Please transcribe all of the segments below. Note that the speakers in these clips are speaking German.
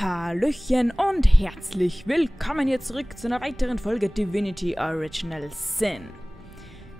Hallöchen und herzlich willkommen hier zurück zu einer weiteren Folge Divinity Original Sin.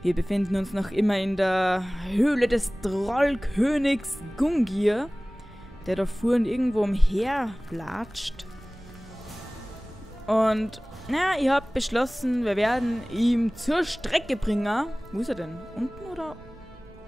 Wir befinden uns noch immer in der Höhle des Trollkönigs Gungir, der da vorhin irgendwo umherlatscht. Und, naja, ich habe beschlossen, wir werden ihm zur Strecke bringen. Wo ist er denn? Unten oder?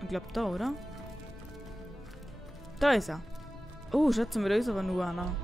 Ich glaube da, oder? Da ist er. Oh, mal, da ist aber nur einer.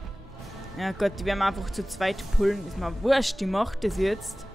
Ja Gott, die werden einfach zu zweit pullen. Ist mir wurscht, die macht das jetzt.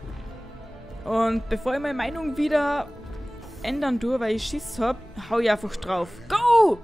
Und bevor ich meine Meinung wieder ändern tue, weil ich Schiss habe, hau ich einfach drauf. Go!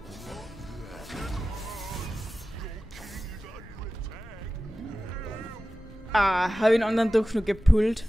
Ah, habe ich den anderen doch noch gepullt.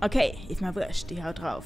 Okay, ist mir wurscht, ich hau drauf.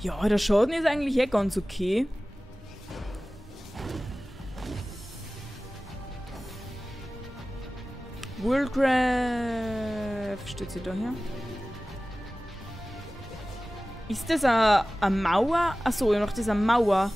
Ja, der Schaden ist eigentlich eh ganz okay. Woolgrave steht sie da hier. Ist das eine Mauer? Achso, ja noch diese Mauer,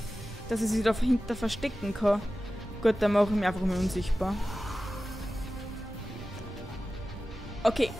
dass ich sich dahinter verstecken kann. Gut, dann mache ich mich einfach mal unsichtbar. Okay.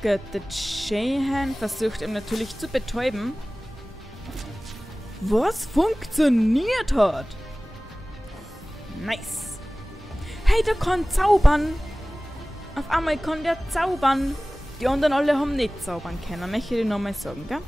Gut, der Jahan versucht ihn natürlich zu betäuben. Was funktioniert hat. Nice. Hey, der kann zaubern. Auf einmal kann der zaubern. Die anderen alle haben nicht zaubern können. Möchte ich nochmal sagen, gell?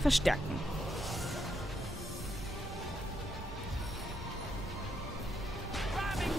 Verstärken.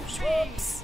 Schwupps.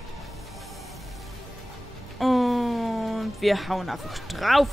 Und wir hauen einfach drauf.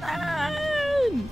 Nein!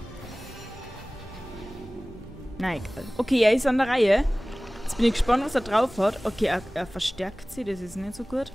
Nein, egal. Okay, er ist an der Reihe. Bin ich gespannt, was er drauf hat. Okay, er, er verstärkt sie, das ist nicht so gut.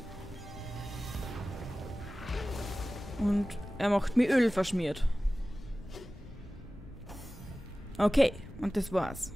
Und er macht mir Öl verschmiert. Okay, und das war's.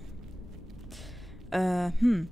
Äh, hm.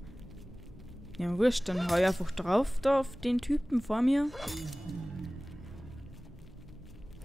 Ja, wurscht, dann hau ich einfach drauf da auf den Typen vor mir.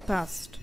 Passt.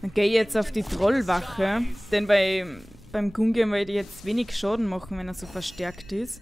Dann gehe ich jetzt auf die Trollwache, denn bei, beim Gungem werde ich jetzt wenig Schaden machen, wenn er so verstärkt ist.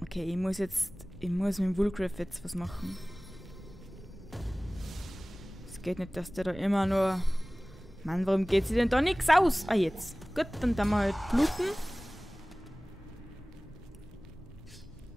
Okay, ich muss jetzt, ich muss mit dem Woolgrave jetzt was machen. Es geht nicht, dass der da immer nur... Mann, warum geht sie denn da nichts aus? Ah, jetzt. Gut, dann da mal halt bluten.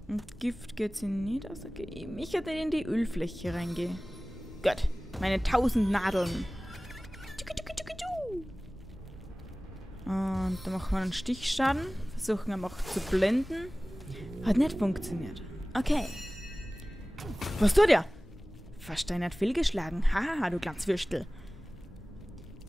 Und Gift geht sie nicht aus. Okay, ich hätte in die Ölfläche reingehe. Gut, meine tausend Nadeln. Und dann machen wir einen Stichschaden. Versuchen ihn auch zu blenden. Hat nicht funktioniert. Okay. Was tut er? Versteinert fehlgeschlagen. Haha, du Glanzwürstel.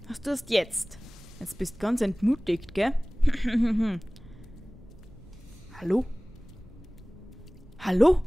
Was tust jetzt? Jetzt bist ganz entmutigt, gell? Hallo? Hallo?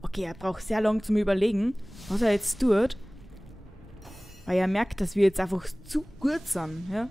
Okay, er braucht sehr lang zum Überlegen, was er jetzt tut. Weil er merkt, dass wir jetzt einfach zu gut sind, ja?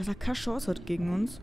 Dass er keine Chance hat gegen uns.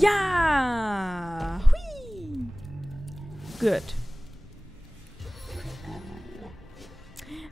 Ja! Hui! Gut.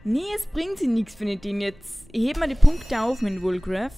Nee, es bringt sie nichts, finde ich den jetzt. Ich hebe mal die Punkte auf mit Woolgraph.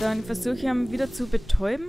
Dann versuche ich ihn wieder zu betäuben.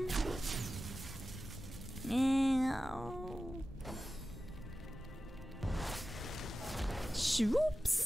Schwups.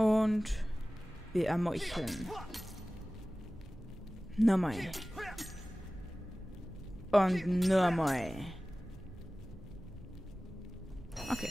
Und wir ermeucheln. Nochmal. Und nochmal. Okay.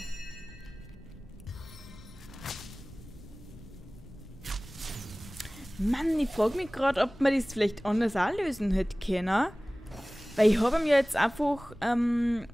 Mann, ich frage mich gerade, ob man das vielleicht anders auch lösen hätte können. Weil ich habe mir jetzt einfach ähm,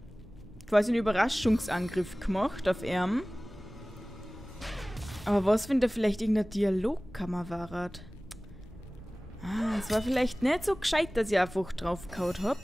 quasi einen Überraschungsangriff gemacht auf ihn. Aber was, wenn da vielleicht irgendeine Dialogkammer war? Ah, es war vielleicht nicht so gescheit, dass ich einfach draufgehauen habe.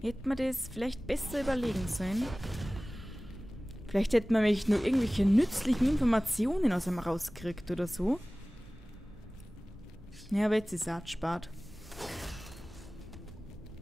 Hätte man das vielleicht besser überlegen sollen. Vielleicht hätte man mich nur irgendwelche nützlichen Informationen aus ihm rausgekriegt oder so. Ja, aber jetzt ist er spart.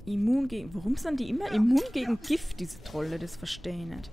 Immun gegen... Warum sind die immer immun gegen Gift, diese Trolle? Das verstehe ich nicht.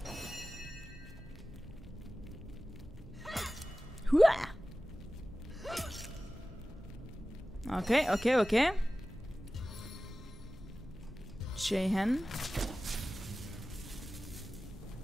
Okay, okay, okay. Jahan.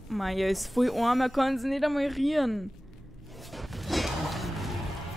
Maja ist voll arm, er kann sie nicht einmal rieren.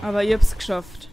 Aber ich hab's geschafft.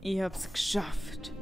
Ich hab's geschafft.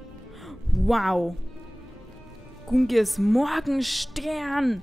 Wow. Gunges Morgenstern.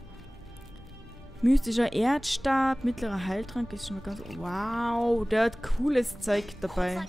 Mystischer Erdstab, mittlerer Heiltrank ist schon mal ganz... Wow, der hat cooles Zeug dabei.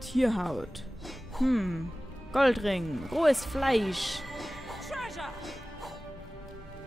Tierhaut. Hm. Goldring. Rohes Fleisch.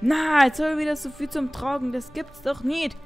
Na, jetzt habe ich wieder so viel zum Tragen. Das gibt's doch nicht.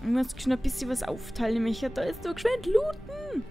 Ich muss schon ein bisschen was aufteilen. Ich da ist doch geschwind looten.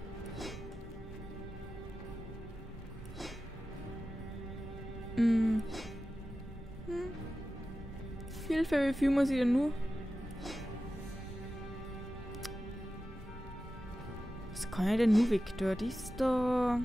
Hilfe, wie viel muss ich denn nur? Was kann ich denn nur weg? Dort ist da.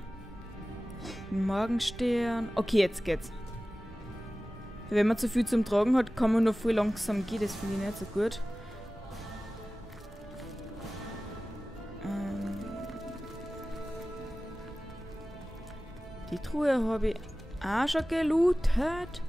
Morgenstern. Okay, jetzt geht's. Wenn man zu viel zum Tragen hat, kann man nur viel langsam gehen. Das finde ich nicht so gut. Ähm die Truhe habe ich auch schon gelootet.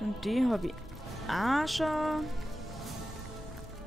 Und die habe ich schon.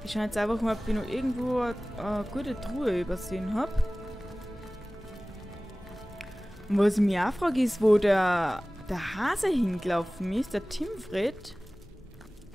Ich schaue jetzt einfach mal, ob ich noch irgendwo eine, eine gute Truhe übersehen habe. Und was ich mich auch frage, ist, wo der, der Hase hingelaufen ist, der Timfred.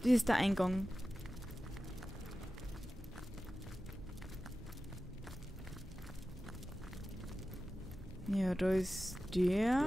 Das ist der Eingang. Ja, da ist der.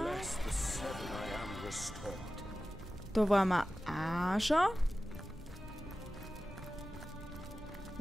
Da waren wir auch schon.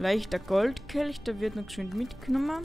Leichter Goldkelch, der wird noch schön mitgenommen.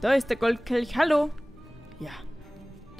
Da ist der Goldkelch. Hallo! Ja,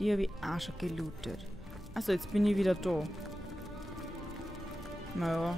die habe ich auch schon gelootet. Achso, jetzt bin ich wieder da. Naja.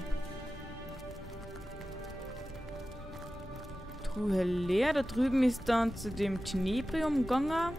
Truhe leer. Da drüben ist dann zu dem Tenebrium gegangen.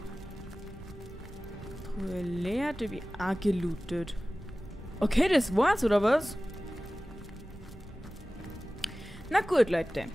Truhe leer. Die habe ich auch gelootet. Okay, das war's, oder was? Gut, Leute.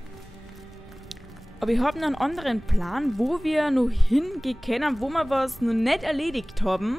Aber ich habe noch einen anderen Plan, wo wir noch hingehen können, wo wir was noch nicht erledigt haben.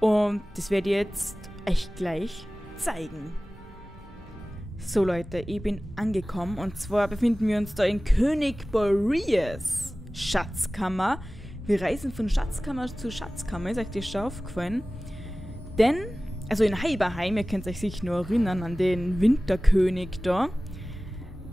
Und das werde ich jetzt euch gleich zeigen. So Leute, ich bin angekommen und zwar befinden wir uns da in König Boreas Schatzkammer. Wir reisen von Schatzkammer zu Schatzkammer, ist euch das schon aufgefallen? Denn, also in Heiberheim, ihr könnt euch sicher nur erinnern an den Winterkönig da.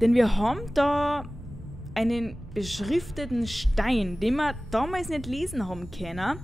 Denn wir haben da einen beschrifteten Stein, den wir damals nicht lesen haben können.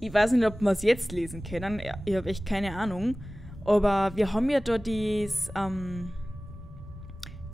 Ich weiß nicht, ob wir es jetzt lesen können. Ich habe echt keine Ahnung. Aber wir haben ja da dies, ähm,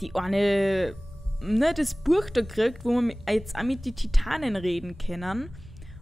die eine, ne, das Buch da gekriegt, wo wir jetzt auch mit den Titanen reden können.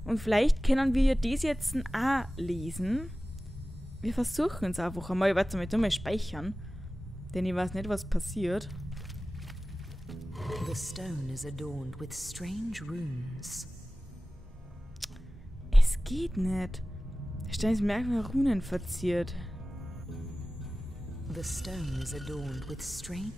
Und vielleicht können wir ja das jetzt auch lesen. Wir versuchen es einfach einmal. Warte mal, mal speichern. Denn ich weiß nicht, was passiert. The stone is adorned with strange runes. Es geht nicht. Der Stein ist merkwürdig Runen verziert. The stone is adorned with strange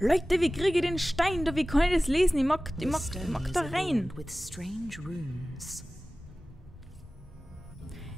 Leute, wie kriege ich den Stein da? Wie kann ich das lesen? Ich mag, ich mag, ich mag da rein.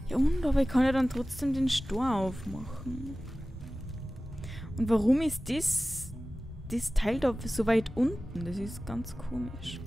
Ja und, aber ich kann ja dann trotzdem den Stor aufmachen. Und warum ist das das Teil da so weit unten? Das ist ganz komisch.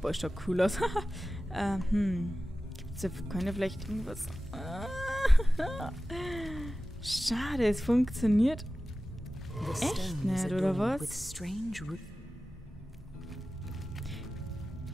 Boah, ist doch cool aus. äh, hm. Gibt's ja, kann ja vielleicht irgendwas... Schade, es funktioniert echt nicht, oder was?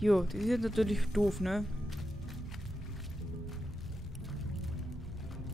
Jo, das ist natürlich doof, ne?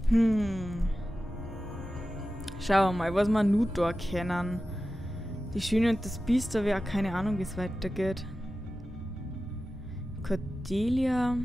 Hm. Schauen wir mal, was wir nun da kennen. Die Schöne und das Biest, da wäre keine Ahnung, wie es weitergeht. Cordelia.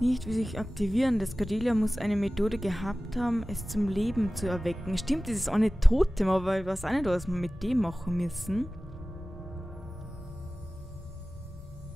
Nicht wie sich aktivieren. Das Cordelia muss eine Methode gehabt haben, es zum Leben zu erwecken. Stimmt, das ist auch nicht Totem, aber ich weiß auch nicht, was wir mit dem machen müssen.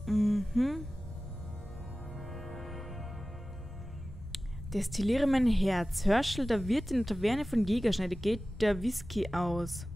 Mhm. Destilliere mein Herz. Hörschel, der Wirt in der Taverne von Jägerschneide. Geht der Whisky aus?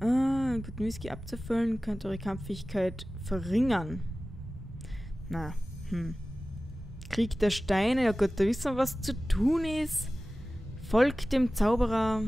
Ah, guten Whisky abzufüllen könnte eure Kampffähigkeit verringern. Na, hm. Krieg der Steine. Ja gut, da wissen wir, was zu tun ist. Folgt dem Zauberer.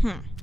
Hm.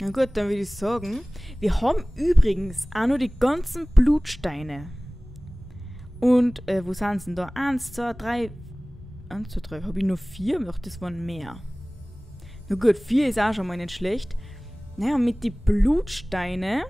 Na gut, dann würde ich sagen, wir haben übrigens auch nur die ganzen Blutsteine. Und, äh, wo sind sie denn da? Eins, zwei, drei. Eins, zwei, drei. Habe ich nur vier? Ach, das waren mehr. Na gut, vier ist auch schon mal nicht schlecht. Naja, mit den Blutsteine.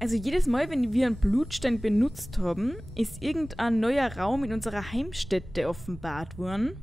Also jedes Mal, wenn wir einen Blutstein benutzt haben, ist irgendein neuer Raum in unserer Heimstätte offenbart worden.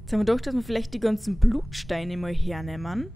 Jetzt haben wir gedacht, dass wir vielleicht die ganzen Blutsteine mal hernehmen.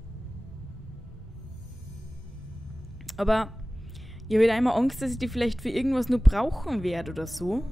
Aber ich habe immer Angst, dass ich die vielleicht für irgendwas nur brauchen werde oder so.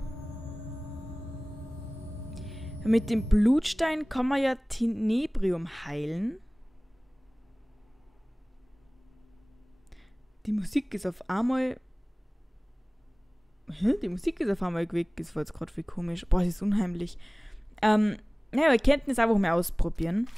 Mit dem Blutstein kann man ja Tenebrium heilen. Die Musik ist auf einmal. Hä? Die Musik ist auf einmal weg. Das war jetzt gerade viel komisch. Boah, das ist unheimlich. Ähm, naja, wir könnten es einfach mal ausprobieren.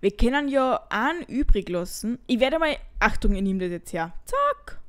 Wir können ja einen übrig lassen. Ich werde mal. Achtung, ich nehme das jetzt her. Zack.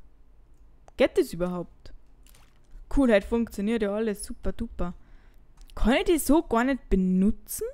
Geht das überhaupt? Cool, halt funktioniert ja alles super duper. Kann ich die so gar nicht benutzen?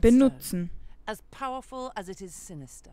Benutzen. As powerful as it is sinister.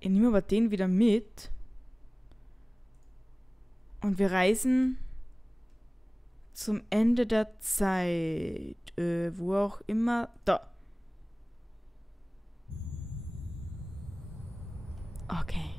Ich nehme aber den wieder mit. Und wir reisen zum Ende der Zeit. Äh, wo auch immer. Da. Okay.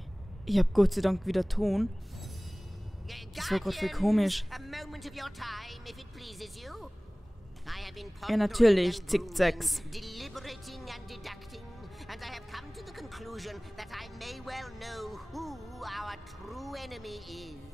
Ich habe Gott sei Dank wieder Ton. Das war gerade viel komisch. Ja, natürlich. Zickzacks. and I have come to the conclusion that I may well know who our true enemy is.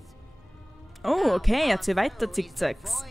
Oh, okay, erzähl weiter, Zickzacks.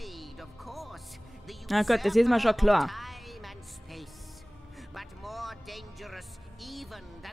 Na gut, das ist mir schon klar.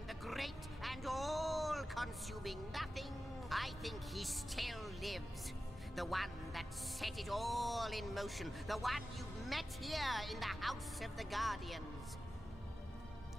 the great and all-consuming nothing. I think he still lives. The one that set it all in motion. The one you've met here in the House of the Guardians.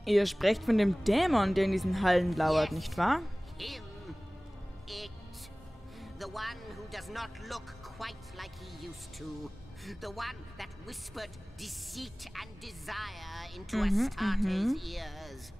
Ihr sprecht von dem Dämon, der in diesen Hallen lauert, yes, nicht wahr? Him. It. The one does not look quite like he used to. The one that whispered deceit and desire into mm -hmm, Astarte's mm -hmm. ears.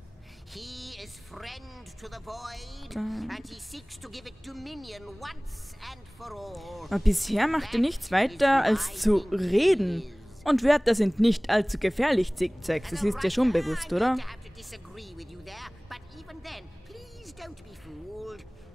He is friend to the void and he seeks to give it dominion once and for all. Aber bisher macht er nichts weiter als zu reden. Und Wörter sind nicht allzu gefährlich, Zickzacks. Das ist dir schon bewusst, oder?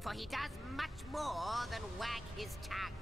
For he does much more than wag his tongue.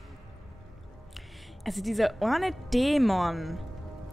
Also dieser eine Dämon,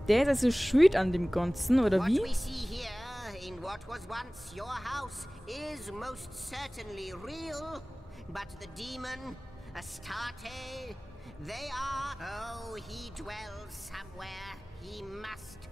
der ist also schuld an dem Ganzen, oder wie? What we see here in what was once your house is most certainly real, but the demon, Astarte, they are... Oh, he dwells somewhere. He must.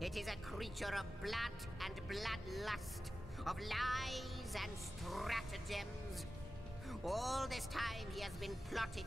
It is a creature of blood and bloodlust, of lies and stratagems. All this time he has been plotting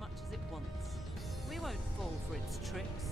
much as it wants. We won't fall for its tricks.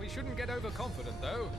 We shouldn't get overconfident, though.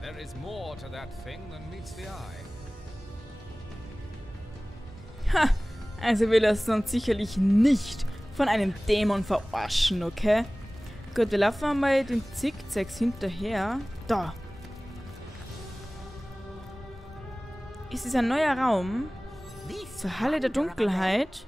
There is more to that thing than meets the eye. Ha! Also wir lassen uns sicherlich nicht von einem Dämon verarschen, okay? Gut, wir laufen mal den Zickzacks hinterher. Da. Ist es ein neuer Raum? Zur Halle der Dunkelheit?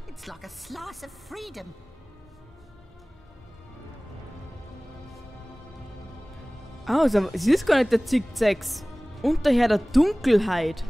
Ah, also, es ist gar nicht der Zickzacks. Unterherr der Dunkelheit.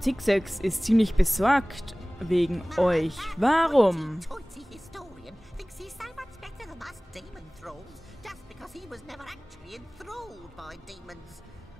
Zickzacks ist ziemlich besorgt wegen euch. Warum?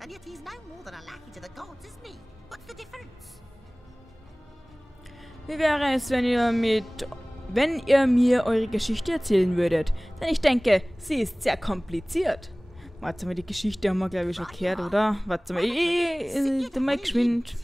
And yet he's no more than a lackey to the gods, isn't he? Wie wäre es, wenn ihr mit wenn ihr mir eure Geschichte erzählen würdet? Denn ich denke, sie ist sehr kompliziert. Warte mal, die Geschichte haben wir, glaube ich, schon gehört, oder? Warte mal, ich, ich, ich, mal geschwind.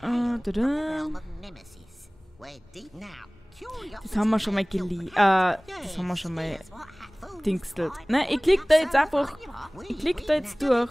Ah, da, da. Das haben wir schon mal geliebt. Äh, das haben wir schon mal dingstelt. Ne, ich klick da jetzt einfach. Ich klick da jetzt durch.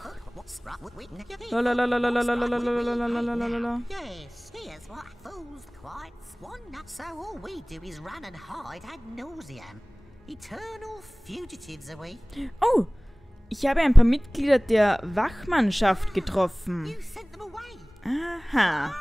Oh, ich habe ein paar Mitglieder der Wachmannschaft getroffen. Aha.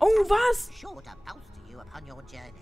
oh, was? You upon your journey.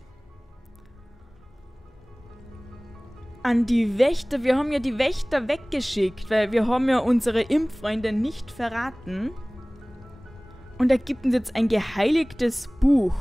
An die Wächter. Wir haben ja die Wächter weggeschickt, weil wir haben ja unsere Impffreunde nicht verraten. Und er gibt uns jetzt ein geheiligtes Buch.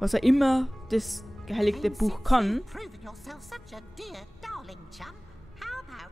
Was er immer das geheiligte Buch kann.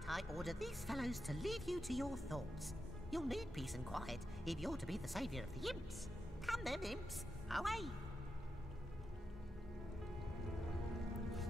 I order these fellows to leave you to your thoughts? You'll need peace and quiet if you're to be the savior of the imps. Come then, imps, away!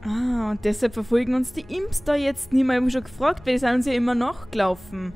Ah, und deshalb verfolgen uns die Imps da jetzt nicht mehr. Ich habe schon gefragt, weil die sind uns ja immer nachgelaufen.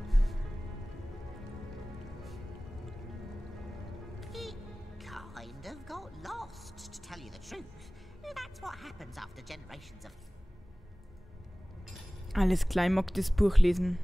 Alles klar, ich mag das Buch lesen.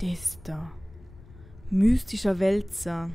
Das da. Mystischer Wälzer.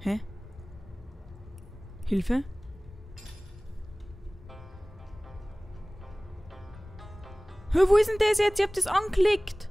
Hä? Hilfe? Hä, wo ist denn das jetzt? Ich hab das angeklickt.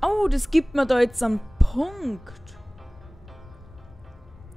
Oh, das gibt mir da jetzt einen Punkt.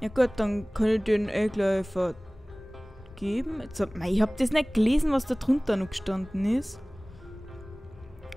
Ja gut, dann kann ich den eh gleich vergeben. Jetzt hab, ich hab das nicht gelesen, was da drunter noch gestanden ist.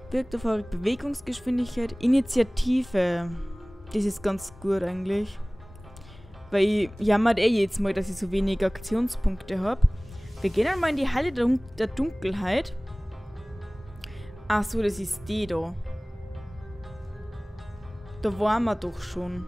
Birgt auf Bewegungsgeschwindigkeit, Initiative. Das ist ganz gut eigentlich. Weil ich jammert eh jetzt mal, dass ich so wenig Aktionspunkte habe. Wir gehen einmal in die Halle der, Dun der Dunkelheit. Ach so, das ist die da. Da waren wir doch schon.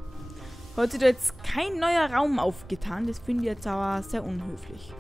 Hat sich da jetzt kein neuer Raum aufgetan. Das finde ich jetzt aber sehr unhöflich.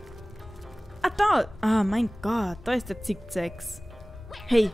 Ah, da! Ah, mein Gott, da ist der Zickzacks. Hey,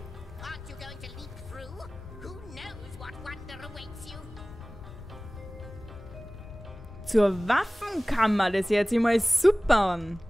zur Waffenkammer. Das hört sich mal super an.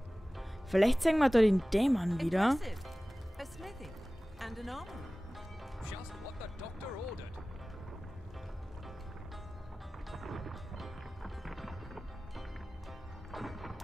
Vielleicht zeigen wir da den Dämon wieder.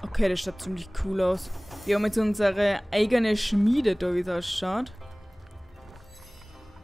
Okay, das schaut ziemlich cool aus. Wir haben jetzt unsere eigene Schmiede da, wie es ausschaut.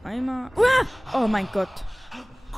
Einmal. Uah! Oh mein Gott.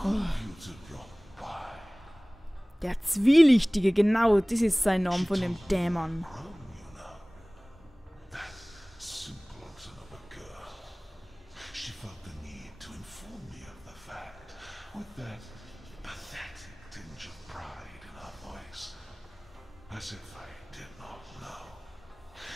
Oh. Der Zwielichtige, genau, das ist sein Name von dem Dämon.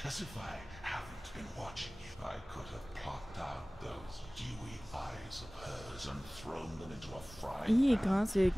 As if I haven't been watching you, I could have plucked out those dewy eyes of hers and thrown them into a frying pan.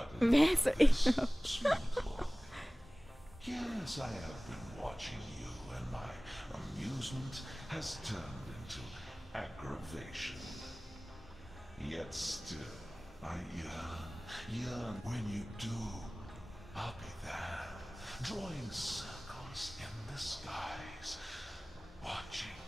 But Wer ist? Yes, I have been watching you, and my amusement has turned into aggravation. Yet still, I yearn, yearn. When you do, I'll be there, drawing circles in the skies, watching,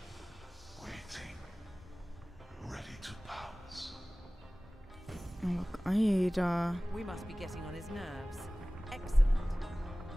waiting, ready to pounce. Alter. We must be getting on his nerves. Excellent.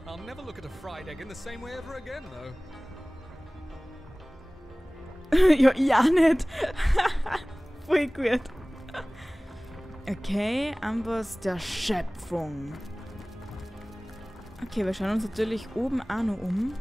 I'll never look at a fried egg in the same way ever again, though. ja, ja nicht. Voll gut. Okay, Amboss der Schöpfung. Okay, wir schauen uns natürlich oben auch noch um.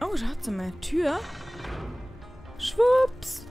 Oh, schaut mal, Tür. Schwupps.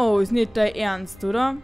Oh, ist nicht dein Ernst, oder?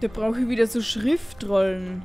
Da brauche ich wieder so Schriftrollen.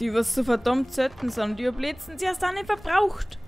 Die was so verdammt selten sind. Die hab letztens erst nicht verbraucht.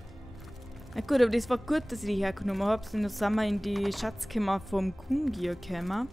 Na gut, aber das war gut, dass ich die hergenommen habe. Dann sind wir in die Schatzkammer vom Kungir gekommen.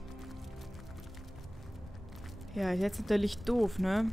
Ja, ist jetzt natürlich doof, ne?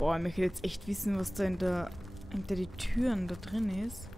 Boah, ich möchte jetzt echt wissen, was da in der, hinter die Türen da drin ist.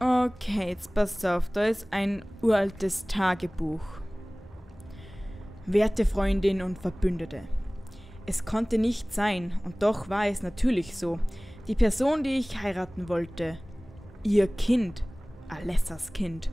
Okay, jetzt passt auf. Da ist ein uraltes Tagebuch. Werte Freundin und Verbündete. Es konnte nicht sein, und doch war es natürlich so. Die Person, die ich heiraten wollte, ihr Kind, Alessas Kind.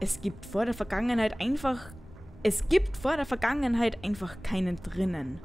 Es gibt vor der Vergangenheit einfach es gibt vor der Vergangenheit einfach keinen drinnen.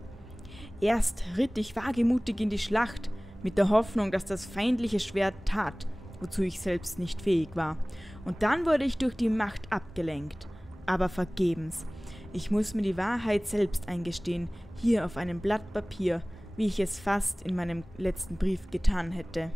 Erst ritt ich wagemutig in die Schlacht, mit der Hoffnung, dass das feindliche Schwert tat, wozu ich selbst nicht fähig war. Und dann wurde ich durch die Macht abgelenkt. Aber vergebens. Ich muss mir die Wahrheit selbst eingestehen, hier auf einem Blatt Papier, wie ich es fast in meinem letzten Brief getan hätte.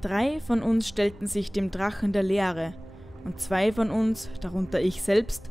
Drei von uns stellten sich dem Drachen der Lehre, und zwei von uns, darunter ich selbst,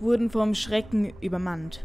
wurden vom Schrecken übermannt.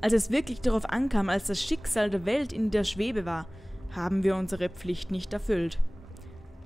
Als es wirklich darauf ankam, als das Schicksal der Welt in der Schwebe war, haben wir unsere Pflicht nicht erfüllt.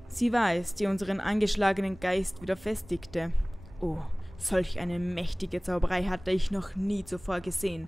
Sie war es, die unseren angeschlagenen Geist wieder festigte. Oh, solch eine mächtige Zauberei hatte ich noch nie zuvor gesehen.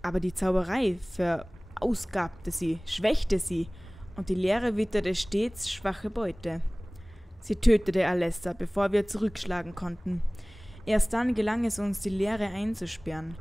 Aber die Zauberei verausgabte sie, schwächte sie, und die Lehre witterte stets schwache Beute. Sie tötete Alessa, bevor wir zurückschlagen konnten. Erst dann gelang es uns, die Leere einzusperren.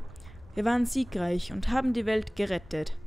Wir waren siegreich und haben die Welt gerettet.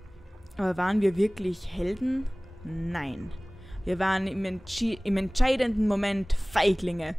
Aber waren wir wirklich Helden? Nein. Wir waren im, im entscheidenden Moment Feiglinge.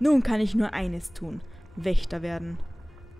Nun kann ich nur eines tun: Wächter werden.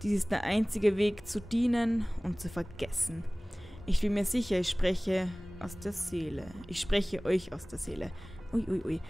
Dies ist der einzige Weg zu dienen und zu vergessen. Ich bin mir sicher, ich spreche aus der Seele. Ich spreche euch aus der Seele. Ui, ui, ui.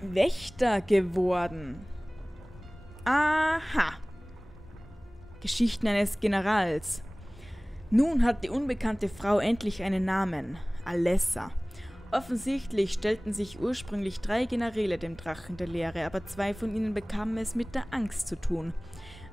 Wächter geworden. Aha. Geschichten eines Generals. Nun hat die unbekannte Frau endlich einen Namen. Alessa. Offensichtlich stellten sich ursprünglich drei Generäle dem Drachen der Lehre, aber zwei von ihnen bekamen es mit der Angst zu tun.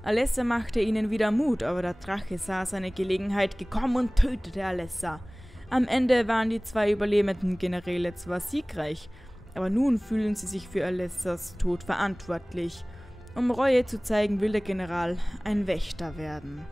Alessa machte ihnen wieder Mut, aber der Drache sah seine Gelegenheit gekommen und tötete Alessa. Am Ende waren die zwei überlebenden Generäle zwar siegreich, aber nun fühlen sie sich für Alessas Tod verantwortlich. Um Reue zu zeigen, will der General ein Wächter werden.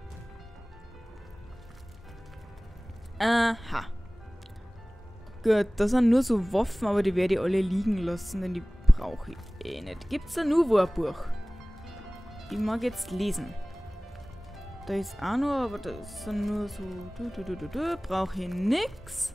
Aha. Gut, das sind nur so Waffen, aber die werde ich alle liegen lassen, denn die brauche ich eh nicht. Gibt's da nur wo ein Buch? Ich mag jetzt lesen. Da ist auch noch, aber das sind nur so... Brauche ich nix.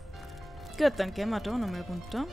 Gut, dann gehen wir da nochmal runter.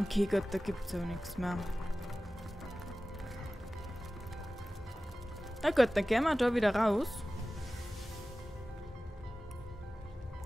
Okay, Gott, da gibt's auch nichts mehr. Na gut, dann gehen wir da wieder raus.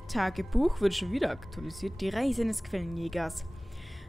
Tagebuch wird schon wieder aktualisiert. Die Reise eines Quellenjägers.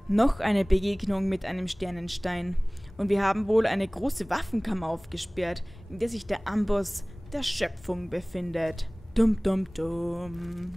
Noch eine Begegnung mit einem Sternenstein. Und wir haben wohl eine große Waffenkammer aufgesperrt, in der sich der Amboss der Schöpfung befindet. Dum dum dum.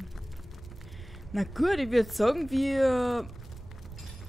Na gut, ich würde sagen, wir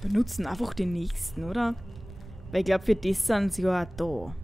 benutzen einfach den nächsten, oder? Weil ich glaube, für das sind sie ja da.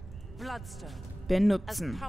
Benutzen.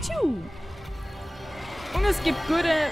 Tschu. Und es gibt gute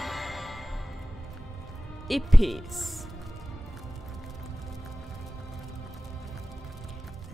EPs.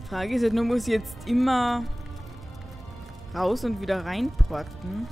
Frage ist halt nur, muss ich jetzt immer raus und wieder reinporten?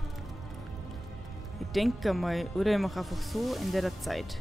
Ich denke mal, oder ich mache einfach so in der Zeit.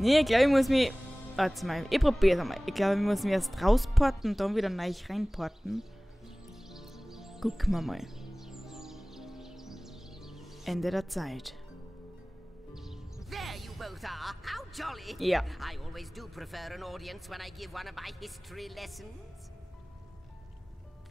Nee, ich glaube, ich muss mich... Warte mal, ich probiere es einmal. Ich glaube, ich muss mich erst rausporten und dann wieder neu reinporten. Gucken wir mal. Ende der Zeit. There you both are. How jolly. Ja. I always do prefer an audience when I give one of my history lessons.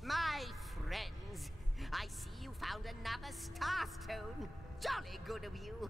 My friends, I see you found another starstone. Jolly good of you.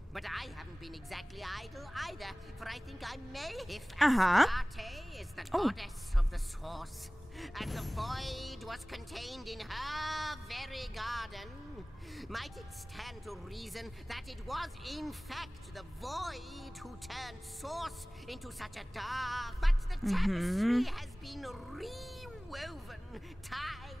But I haven't been exactly idle either, for I think I may if uh-huh. Aha. Astarte is the Oh. goddess of the source. And the void was contained in her very garden. Might it stand to reason that it was in fact the void who turned source into such a dark but the mm-hmm. tapestry has been rewoven. Time has been restored.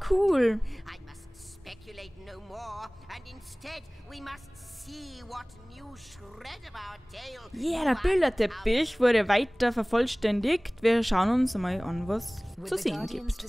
Cool. I must speculate no more, and instead we must see what new shred of our tale. Yeah, der Bilderteppich wurde weiter vervollständigt. Wir schauen uns mal an, was With zu sehen gibt.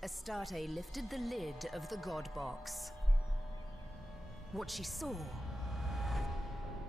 Astarte lifted the lid of the God Box. What she saw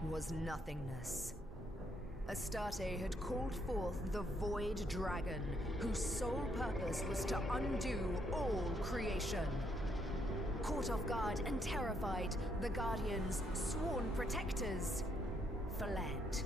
was nothingness. Astarte had called forth the Void Dragon, whose sole purpose was to undo all creation. Caught off guard and terrified, the Guardians, sworn protectors, fled.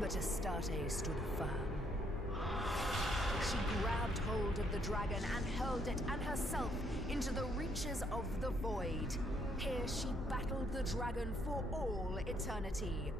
But Astarte stood firm. She grabbed hold of the dragon and hurled it and herself into the reaches of the void. Here she battled the dragon for all eternity.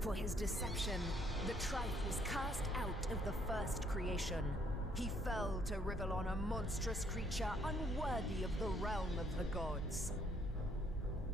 For his deception, the Trife was cast out of the first creation. He fell to Rivellon, a monstrous creature unworthy of the realm of the gods.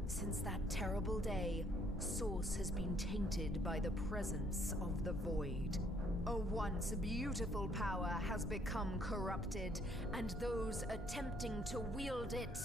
Since that terrible day, Source has been tainted by the presence of the Void. A once beautiful power has become corrupted, and those attempting to wield it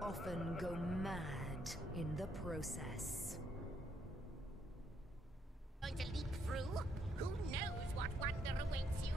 often go mad in the process.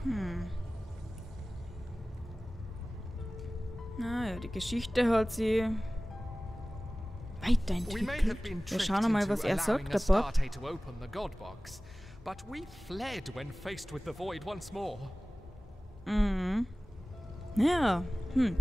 You? Naja, die Geschichte hat sie weiterentwickelt. Wir schauen into was er sagt, der Bob. But we fled when faced with the void once more. Ja, hm.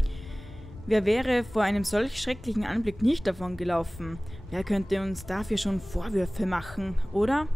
Wer wäre vor einem solch schrecklichen Anblick nicht davon gelaufen? Wer könnte uns dafür schon Vorwürfe machen, oder?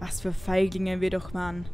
Was für Feiglinge wir doch waren.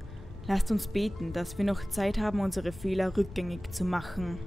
Lasst uns beten, dass wir noch Zeit haben, unsere Fehler rückgängig zu machen.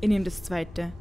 Ich nehme das zweite.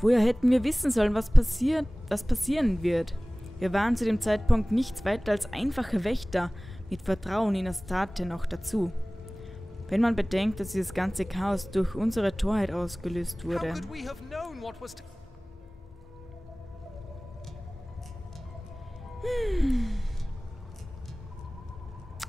Woher hätten wir wissen sollen, was passiert, was passieren wird? Wir waren zu dem Zeitpunkt nichts weiter als einfache Wächter, mit Vertrauen in Astarte noch dazu. Wenn man bedenkt, dass dieses ganze Chaos durch unsere Torheit ausgelöst How wurde. could we have known what was to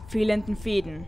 fehlenden Fäden.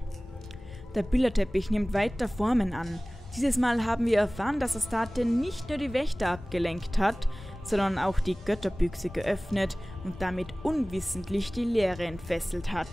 Der Bilderteppich nimmt weiter Formen an. Dieses Mal haben wir erfahren, dass Astarte nicht nur die Wächter abgelenkt hat, sondern auch die Götterbüchse geöffnet und damit unwissentlich die Leere entfesselt hat.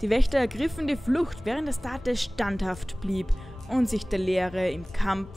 Die Wächter ergriffen die Flucht, während Astarte standhaft blieb und sich der Leere im Kampf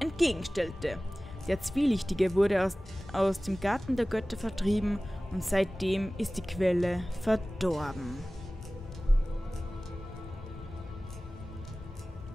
entgegenstellte. Der Zwielichtige wurde aus, aus dem Garten der Götter vertrieben und seitdem ist die Quelle verdorben.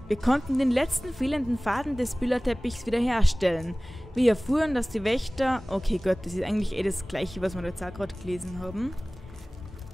Wir konnten den letzten fehlenden Faden des Bilderteppichs wiederherstellen. Wir erfuhren, dass die Wächter... Okay, Gott, das ist eigentlich eh das gleiche, was wir jetzt auch gerade gelesen haben.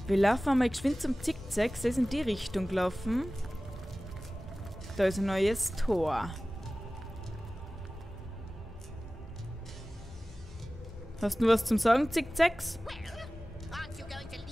Wir laufen einmal geschwind zum Zickzack. Das ist in die Richtung gelaufen. Da ist ein neues Tor. Hast du was zum Sagen, Zickzacks?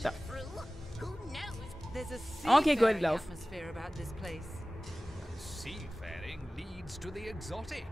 Ja. Okay, seafaring Lauf. Seafaring leads to the exotic,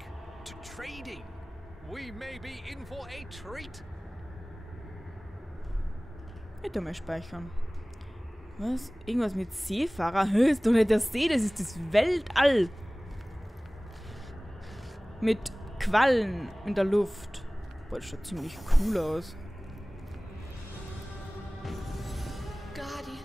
to trading. We may be in for a treat. Ich tu mal speichern. Was? Irgendwas mit Seefahrer? Hö, ist doch nicht der See, das ist das Weltall. Mit Quallen in der Luft. Boah, das schaut ziemlich cool aus.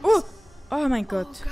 Oh! Oh mein Oh, Gott.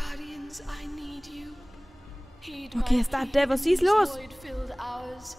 Okay, ist da der? Was ist los? void-filled hours.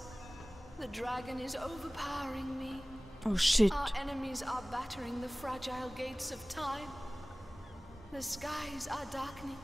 The dragon is overpowering me. Oh shit. Our enemies are battering the fragile gates of time. The skies are darkening,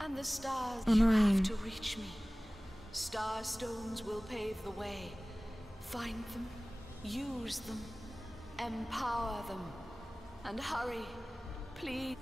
and the stars Oh nein. have to reach me. Star stones will pave the way. Find them, use them, empower them, and hurry, please.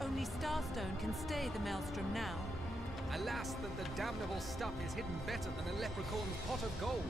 Only Starstone can stay the Maelstrom now. Alas, that the damnable stuff is hidden better than a leprechaun's pot of gold.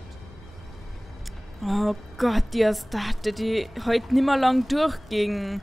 Oh Gott, die Astarte, die heute nimmer lang durch gegen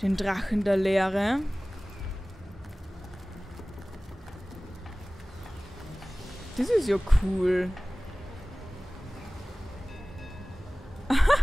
den Drachen der Leere. Das ist ja cool. So ein, Ha- ein Händler, oder nicht? Welcome, step right up. Browse these Brian.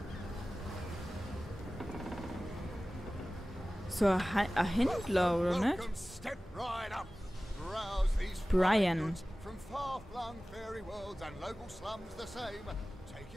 fine goods From far-flung fairy worlds and local slums the same. Take your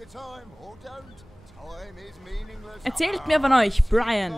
time or don't. Time is meaningless. Erzählt mir von euch, Brian.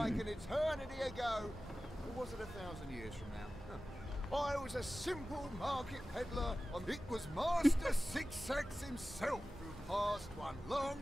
I was a simple market peddler, and it was Master Six Sacks himself who passed one long,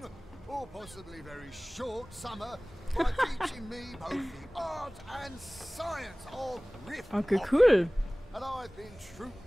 or possibly very short summer by teaching me both the art and science of riff. Okay, cool.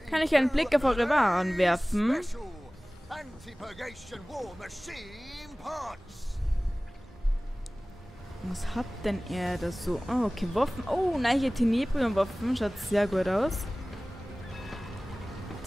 Kann ich einen Blick auf eure Waren werfen? Was hat denn er da so? Oh, okay, Waffen. Oh, neue Tenebrium-Waffen. Schaut sehr gut aus.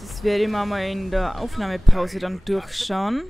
Das werde ich mal in der Aufnahmepause dann durchschauen.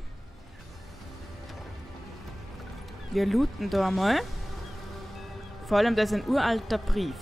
Wir looten da mal. Vor allem, da ist ein uralter Brief.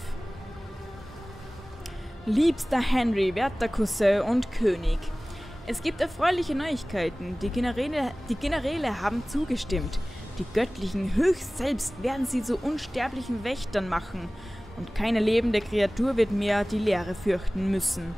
Liebster Henry, werter Cousin und König. Es gibt erfreuliche Neuigkeiten. Die Generäle, die Generäle haben zugestimmt. Die Göttlichen höchst selbst werden sie zu unsterblichen Wächtern machen. Und keine lebende Kreatur wird mehr die Leere fürchten müssen.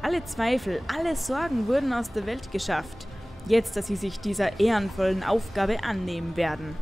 Alle Zweifel, alle Sorgen wurden aus der Welt geschafft. Jetzt, dass sie sich dieser ehrenvollen Aufgabe annehmen werden.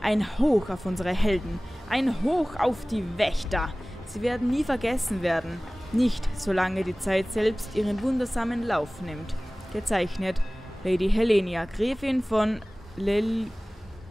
Ein Hoch auf unsere Helden, ein Hoch auf die Wächter. Sie werden nie vergessen werden. Nicht, solange die Zeit selbst ihren wundersamen Lauf nimmt. Gezeichnet Lady Helenia, Gräfin von Lel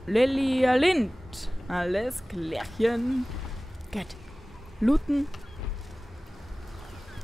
Lelia Lind. Alles klärchen. Gut. Looten.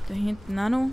Da hinten Nano.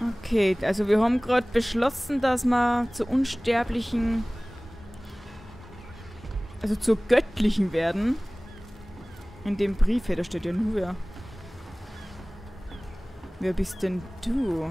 Okay, also wir haben gerade beschlossen, dass wir zu unsterblichen, also zu göttlichen werden. In dem Brief hier, da steht ja nur wer. Wer bist denn du?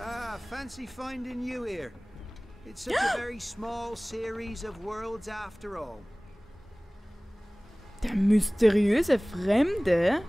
Ah, fancy finding you here. It's such a very small series of worlds after all. Der mysteriöse Fremde?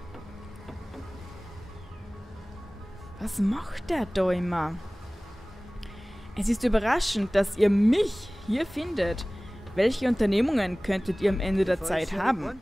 Was macht der da immer? Es ist überraschend, dass ihr mich hier findet. Welche Unternehmungen könntet ihr am Ende der Zeit haben?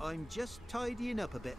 I'm just tidying up a bit,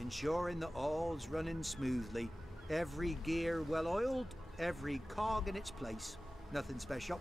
ensuring that all's running smoothly. Every gear well oiled, every cog in its place. Nothing special.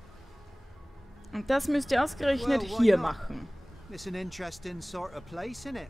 Und das müsst ihr ausgerechnet Well, hier not? machen. It's an interesting sort of place, isn't it?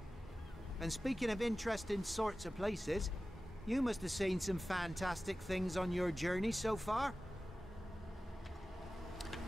And speaking of interesting sorts of places, you must have seen some fantastic things on your journey so far.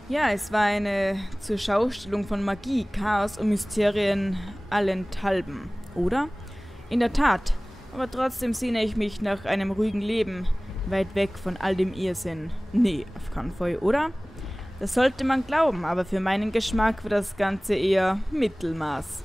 Ja, es war eine Zurschaustellung von Magie, Chaos und Mysterien allenthalben, oder? In der Tat, aber trotzdem sehne ich mich nach einem ruhigen Leben, weit weg von all dem Irrsinn. Nee, auf keinen Fall, oder? Das sollte man glauben, aber für meinen Geschmack wird das Ganze eher Mittelmaß.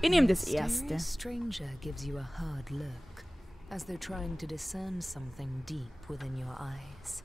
Ich nehme das erste. Stranger gives you a hard look, as though trying to discern something deep within your eyes.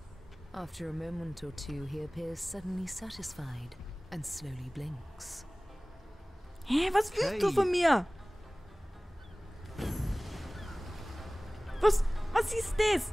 After a moment or two, he appears suddenly satisfied and slowly blinks. Hä, was willst du Hey. von mir? Was, was ist das?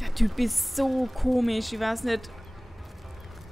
Der Typ ist so komisch, ich weiß nicht.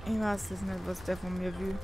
Ich weiß das nicht, was der von mir will.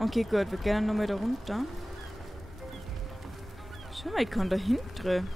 Okay, gut, wir gehen nochmal da runter. Schau mal, ich kann da hinten.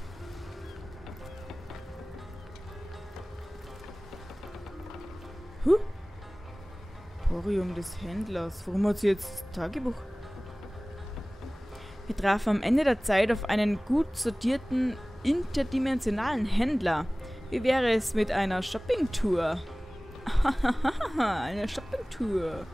Porium des Händlers. Warum hat sie jetzt Tagebuch? Wir trafen am Ende der Zeit auf einen gut sortierten, interdimensionalen Händler. Wie wäre es mit einer Shoppingtour? eine Shoppingtour.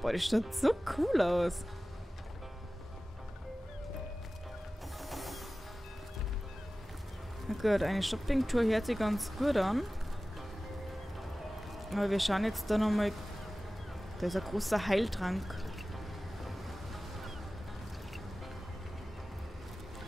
Boah, das schaut so cool aus. Na gut, eine Shoppingtour hört sich ganz gut an. Aber wir schauen jetzt da nochmal Da ist ein großer Heiltrank.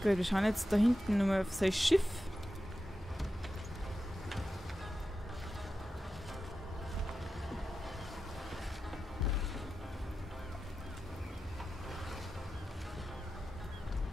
Gut, wir schauen jetzt da hinten nochmal auf sein Schiff.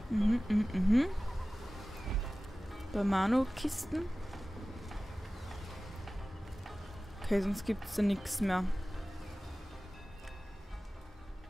Mhm, mhm, mhm. Mano-Kisten. Okay, sonst gibt es da nichts mehr.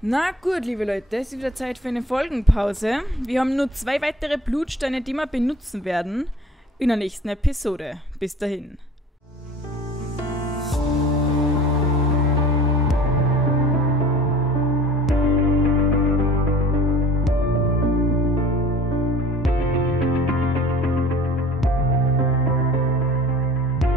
Na gut, liebe Leute, es ist wieder Zeit für eine Folgenpause. Wir haben nur zwei weitere Blutsteine, die wir benutzen werden in der nächsten Episode. Bis dahin.